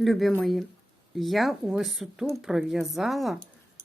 Любі мої, я у висоту пров'язала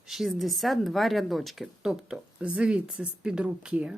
62 рядочки. Тобто, звідси з-під руки,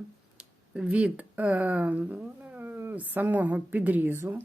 від е, самого підрізу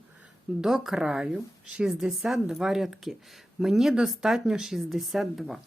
до краю 62 рядки. Мені достатньо 62.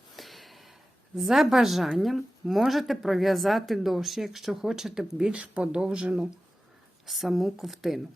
За бажанням можете пров'язати довше, якщо хочете більш подовжену саму ковтину.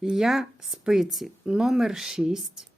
Я спиці номер 6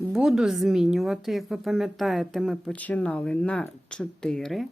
буду змінювати, як ви пам'ятаєте, ми починали на 4.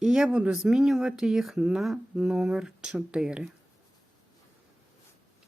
І я буду змінювати їх на номер 4.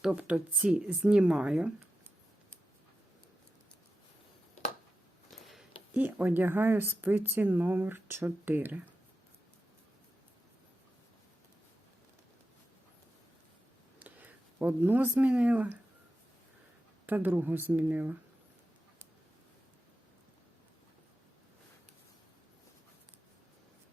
Тобто ці знімаю і одягаю спиці номер 4. Одну змінила та другу змінила.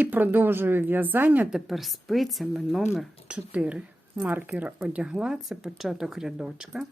І продовжую в'язання тепер спицями номер 4. Маркера одягла, це початок рядочка.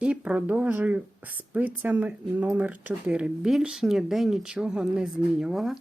І продовжую спицями номер 4. Більш ніде нічого не змінювала.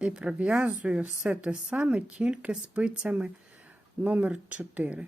І пров'язую все те саме, тільки спицями номер 4.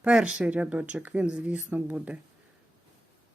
Перший рядочок, він, звісно, буде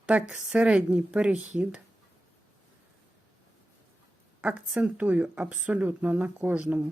так, середній перехід. Акцентую абсолютно на кожному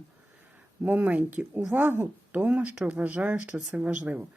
моменті увагу, тому що вважаю, що це важливо.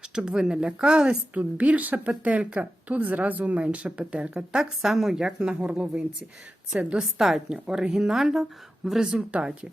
Щоб ви не лякались, тут більша петелька, тут зразу менша петелька. Так само, як на горловинці. Це достатньо оригінально в результаті.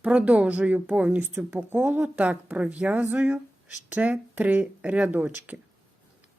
Продовжую повністю по колу, так пров'язую ще три рядочки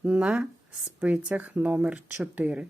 на спицях номер 4.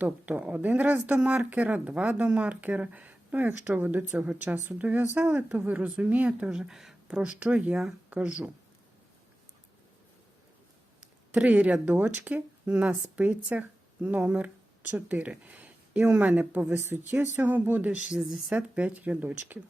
Тобто один раз до маркера, два до маркера. Ну, якщо ви до цього часу дов'язали, то ви розумієте вже, про що я кажу. Три рядочки на спицях номер 4. І у мене по висоті всього буде 65 рядочків.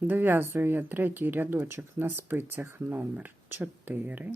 Дов'язую я третій рядочок на спицях номер 4.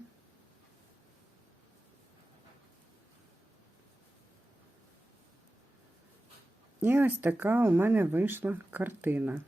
І ось така у мене вийшла картина.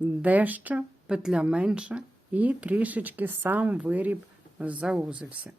Дещо петля менша, і трішечки сам виріб заузився.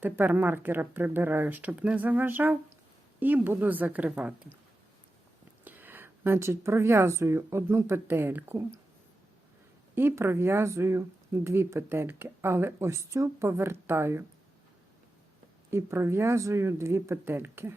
Тепер маркера прибираю, щоб не заважав, і буду закривати. Значить, пров'язую одну петельку і пров'язую дві петельки, але ось цю повертаю і пров'язую дві петельки.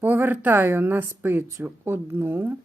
Повертаю на спицю одну,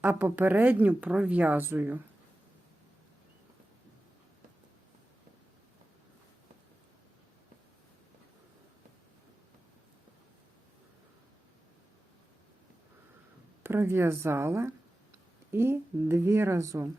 а попередню пров'язую. Пров'язала і дві разом.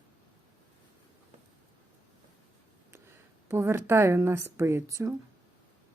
Повертаю на спицю,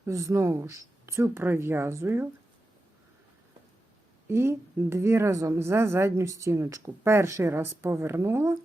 знову ж цю пров'язую і дві разом за задню стіночку. Перший раз повернула,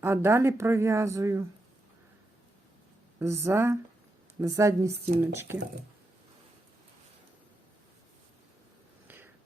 а далі пров'язую за задні стіночки.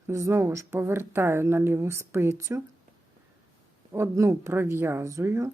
Знову ж повертаю на ліву спицю, одну пров'язую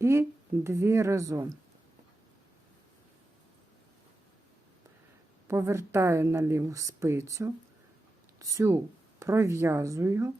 і дві разом. Повертаю на ліву спицю, цю пров'язую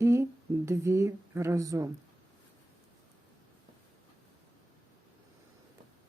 і дві разом.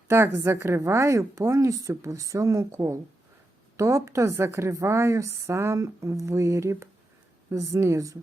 Так, закриваю повністю по всьому колу. Тобто закриваю сам виріб знизу.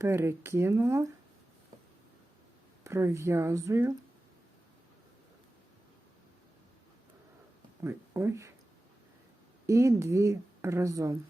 Перекинула пров'язую. Ой, ой. І дві разом.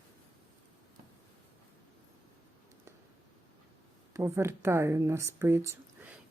Повертаю на спицю.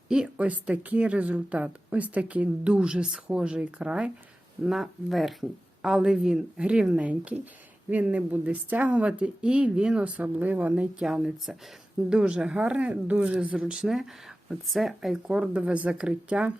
І ось такий результат. Ось такий дуже схожий край на верхній. Але він рівненький, він не буде стягувати і він особливо не тягнеться. Дуже гарне, дуже зручне оце айкордове закриття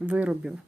виробів.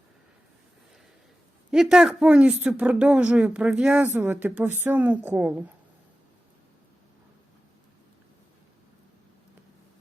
І так повністю продовжую пров'язувати по всьому колу.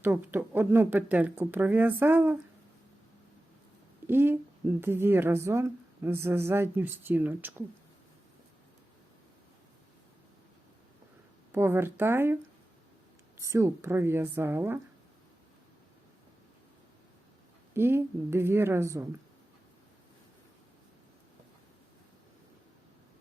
Тобто одну петельку пров'язала і дві разом за задню стіночку. Повертаю, цю пров'язала і дві разом.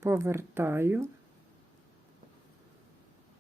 Повертаю,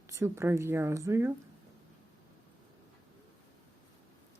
цю пров'язую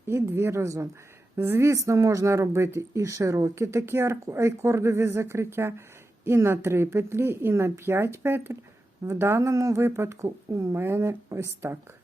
і дві разом. Звісно, можна робити і широкі такі айкордові закриття, і на 3 петлі, і на 5 петель. В даному випадку у мене ось так.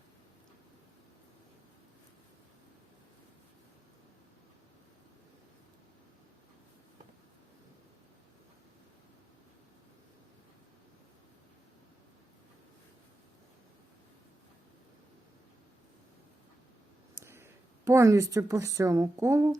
Повністю по всьому колу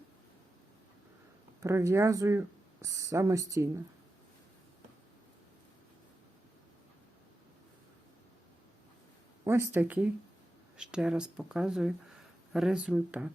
пров'язую самостійно. Ось такий, ще раз показую результат.